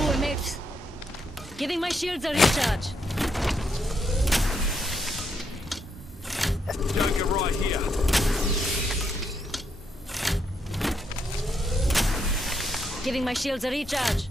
fool, mates. Giving my shields a recharge. Joker right here. Giving my shields a recharge.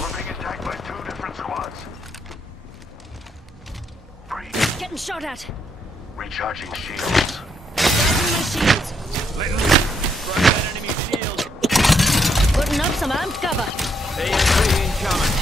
We're being attacked by two different squads. Breathe. Getting shot at. Recharging shields. Charging my shields. Some armed cover. EMP incoming.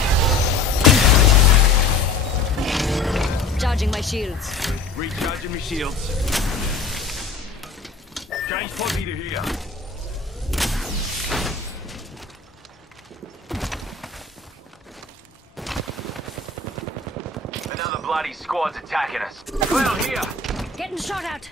Charging my shields. Recharging my shields. Change posse to here. Another bloody squad's attacking us. Clown here. Getting shot at.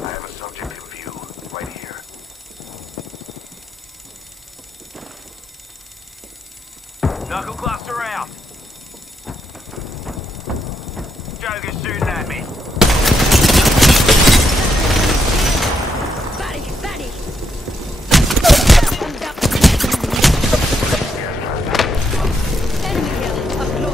I have a subject in view. Right here. Knuckle cluster out. Joker's shooting at me.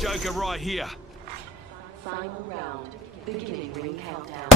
Joker right here. Final round. Beginning ring countdown.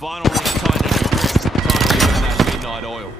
Vinyl tightening a grip. Time to that midnight oil.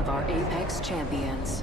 have our Apex champions.